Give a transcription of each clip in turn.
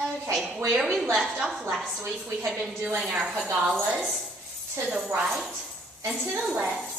Okay, where we left off last week, we had been doing our hagalas to the right and to the left.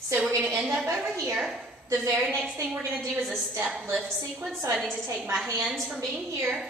So we're going to end up over here. The very next thing we're going to do is a step lift sequence. So I need to take my hands from being here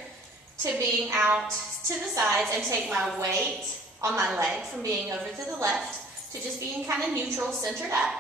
to being out to the sides and take my weight on my leg from being over to the left to just being kind of neutral, centered up.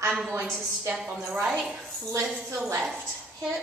I'm going to step on the right, lift the left hip,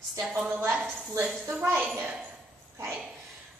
step on the left, lift the right hip. Okay?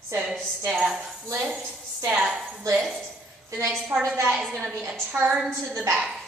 So step, lift, step, lift. The next part of that is going to be a turn to the back.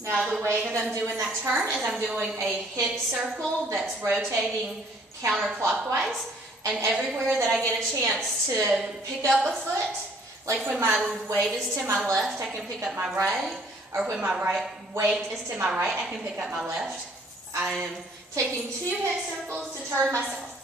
Now the way that I'm doing that turn is I'm doing a hip circle that's rotating counterclockwise. And everywhere that I get a chance to pick up a foot, like when my weight is to my left, I can pick up my right. Or when my right weight is to my right, I can pick up my left. I am taking two hip circles to turn myself.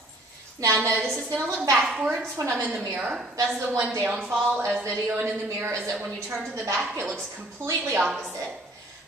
Now I know this is going to look backwards when I'm in the mirror. That's the one downfall of videoing in the mirror is that when you turn to the back, it looks completely opposite.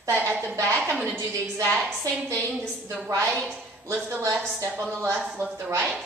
But at the back, I'm going to do the exact same thing. This the right, lift the left, step on the left, lift the right.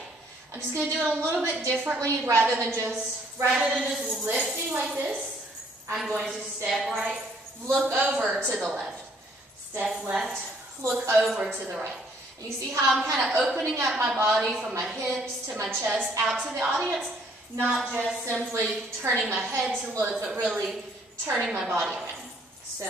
I'm just going to do it a little bit differently rather than just rather than just lifting like this. I'm going to step right, look over to the left. Step left, look over to the right. You see how I'm kind of opening up my body from my hips to my chest out to the audience, not just simply turning my head to look, but really turning my body around. So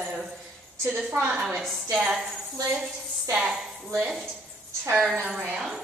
to the front, I went step, lift, step, lift, turn around.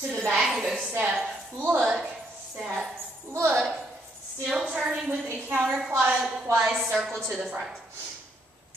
To the back, I go step, look, step, look, still turning with a counterclockwise circle to the front.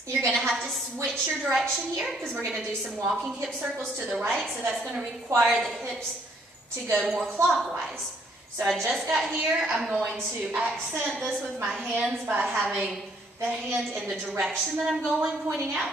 You're going to have to switch your direction here because we're going to do some walking hip circles to the right. So that's going to require the hips to go more clockwise. So I just got here. I'm going to accent this with my hands by having the hand in the direction that I'm going, pointing out.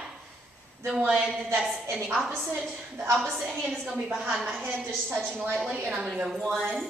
The one that's in the opposite, the opposite hand is going to be behind my head, just touching lightly. And I'm going to go one,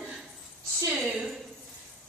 two,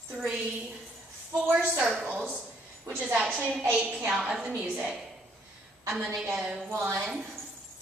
three, four circles, which is actually an eight count of the music. I'm going to go one,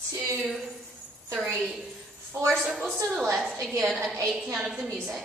two, three, four circles to the left. Again, an eight count of the music.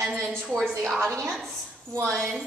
And then towards the audience, one,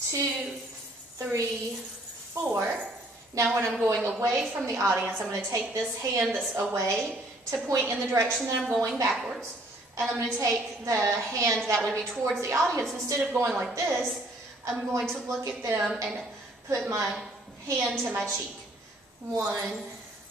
two, three, four. Now when I'm going away from the audience, I'm going to take this hand that's away to point in the direction that I'm going backwards. And I'm going to take the hand that would be towards the audience. Instead of going like this, I'm going to look at them and put my hand to my cheek. One,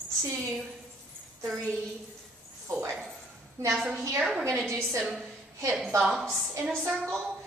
two, three, four. Now from here, we're going to do some hip bumps in a circle.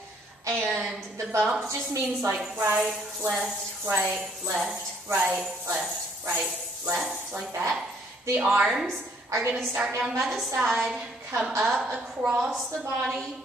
And the bump just means like right, left, right, left, right, left, right, left, like that. The arms are going to start down by the side, come up across the body,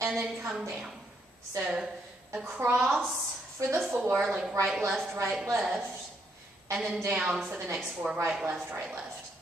and then come down. So across for the four, like right, left, right, left, and then down for the next four, right, left, right, left.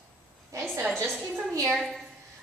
Okay, so I just came from here.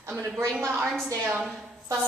I'm going to bring my arms down, bump,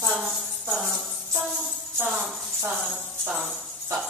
bump, bump, bump, bump, bump, bump, bump.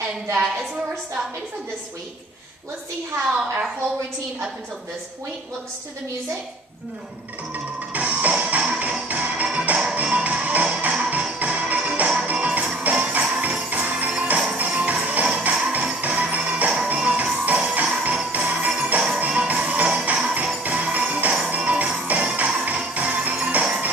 And that is where we're stopping for this week. Let's see how our whole routine up until this point looks to the music. Mm.